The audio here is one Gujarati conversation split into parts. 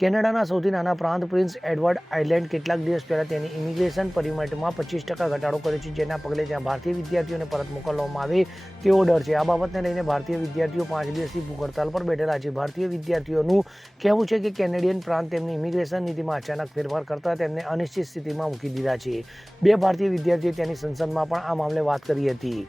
કેનેડાના સૌથી નાના પ્રાંત પ્રિન્સ એડવર્ડ આઇલેન્ડ કેટલાક દિવસ પહેલા તેની ઇમિગ્રેશન પરિમેટમાં પચીસ ટકા ઘટાડો કર્યો છે, જેના પગલે ત્યાં ભારતીય વિદ્યાર્થીઓને પરત મોકલવામાં આવે તેવો ડર છે. આ બાબતને લઈને ભારતીય વિદ્યાર્થીઓ પાંચ દિવસથી ભૂખ હડતાલ પર બેઠેલા છે. ભારતીય વિદ્યાર્થીઓનું કહેવું છે કે કેનેડિયન પ્રાંત તેમની ઇમિગ્રેશન નીતિમાં અચાનક ફેરફાર કરતા તેમને અનિશ્ચિત સ્થિતિમાં મૂકી દીધા છે. બે ભારતીય વિદ્યાર્થીઓ તેની સંસદમાં પણ આ મામલે વાત કરી હતી.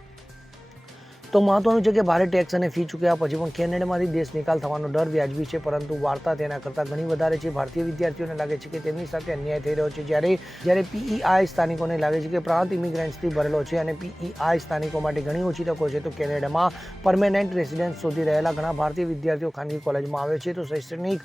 તો મહત્વનું છે કે ભારે ટેક્સ અને ફી ચૂક્યા પછી પણ કેનેડામાંથી દેશ નિકાલ થવાનો ડર વ્યાજબી છે, પરંતુ વાર્તા તેના કરતાં ઘણી વધારે છે. ભારતીય વિદ્યાર્થીઓને લાગે છે કે તેમની સાથે અન્યાય થઈ રહ્યો છે. જ્યારે જ્યારે પીઈઆઈ સ્થાનિકોને લાગે છે કે પ્રાંત ઇમિગ્રન્ટ્સથી ભરેલો છે અને પીઈઆઈ સ્થાનિકો માટે ઘણી ઓછી તકો છે, તો કેનેડામાં પરમેનન્ટ રેસિડેન્સ શોધી રહેલા ઘણા ભારતીય વિદ્યાર્થીઓ ખાનગી કોલેજમાં આવે છે. તો શૈક્ષણિક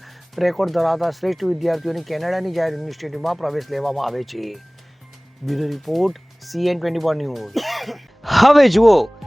રેકોર્ડ ધરાવતા શ્રેષ્ઠ વિદ્યાર્થીઓની કેનેડાની જાહેર યુનિવર્સિટીમાં પ્રવેશ લેવામાં આવે છે. Bureau report CN twenty news. હવે જુઓ